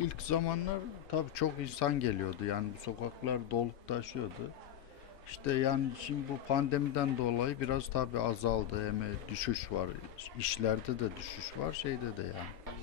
İlk zamanlar tabii çok insan geliyordu yani bu sokaklar dolup taşıyordu. İşte yani şimdi bu pandemiden dolayı biraz tabii azaldı. Hem düşüş var. işlerde de düşüş var. Şeyde de yani.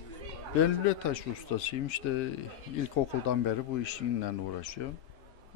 Ben lüle taşı ustasıyım. İşte ilkokuldan beri bu işinle uğraşıyorum.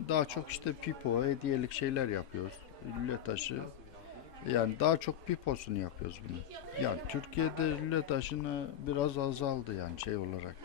Daha çok işte pipo, hediyelik şeyler yapıyoruz. Lüle taşı. Yani daha çok piposunu yapıyoruz bunu. Yani Türkiye'de lüle taşını biraz azaldı yani şey olarak.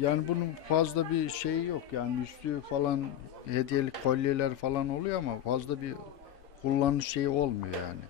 Yani bunun fazla bir şeyi yok. Yani üstü falan hediyelik kolyeler falan oluyor ama fazla bir kullanış şeyi olmuyor yani.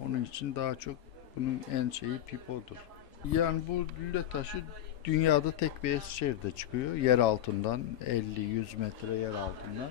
Onun için daha çok bunun en şeyi pipodur. Yani bu lüle taşı dünyada tek bir Eskişehir'de çıkıyor. Yer altından 50-100 metre yer altından.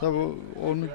Tabii onu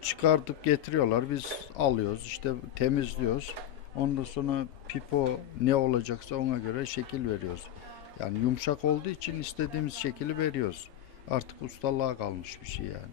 çıkartıp getiriyorlar. Biz alıyoruz işte temizliyoruz. Ondan sonra pipo ne olacaksa ona göre şekil veriyoruz. Yani yumuşak olduğu için istediğimiz şekli veriyoruz. Artık ustalığa kalmış bir şey yani.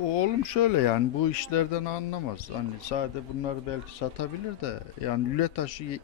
Oğlum şöyle yani bu işlerden anlamaz. Hani sadece bunları belki satabilir de yani lüle taşı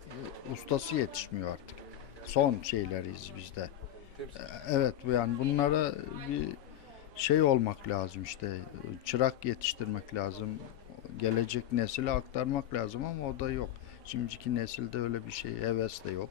ustası yetişmiyor artık. Son şeyleriyiz bizde. Evet bu yani bunlara bir şey olmak lazım işte çırak yetiştirmek lazım. Gelecek nesile aktarmak lazım ama o da yok. Şimdiki nesilde öyle bir şey heves de yok.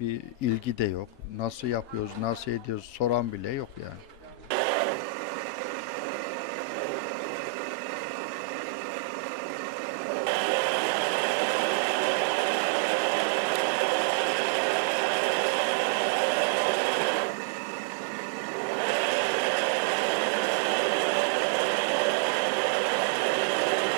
Bir ilgi de yok. Nasıl yapıyoruz, nasıl ediyoruz soran bile yok yani.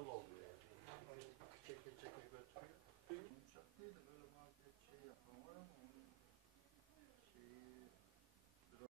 the Lord.